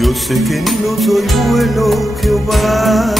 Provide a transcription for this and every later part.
que no soy bueno, Jehová,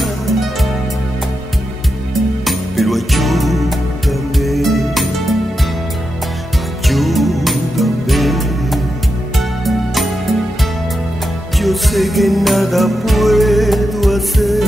pero ayúdame, ayúdame. Yo sé que nada puedo hacer,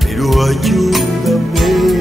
pero ayúdame.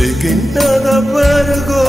Sé que nada valgo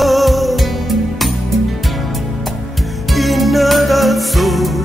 y nada soy,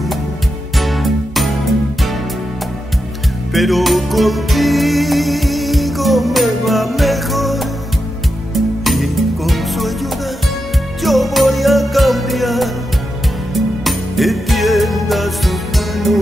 pero contigo me va mejor y con su ayuda yo voy a cambiar. Entienda su mano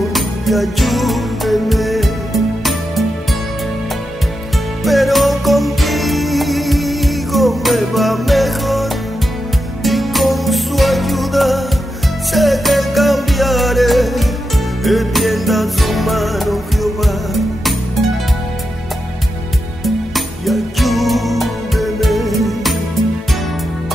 y ayúdeme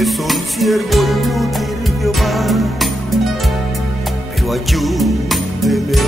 que soy siervo inútil, Jehová pero ayúdeme,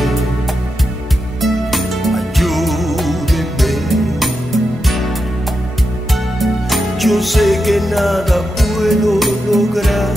ayúdeme. Yo sé que nada puedo lograr,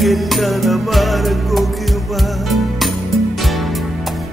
Que nada valgo Jehová,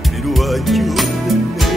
pero ayúdeme,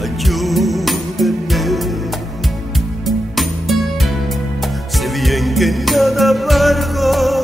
ayúdeme. Sé bien que nada valgo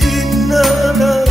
y nada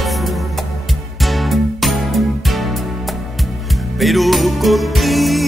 pero contigo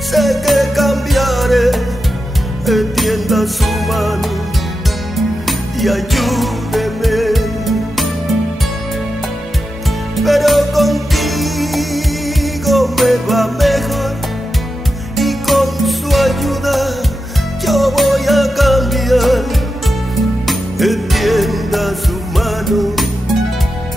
sé que cambiaré. Entienda su mano y ayúdeme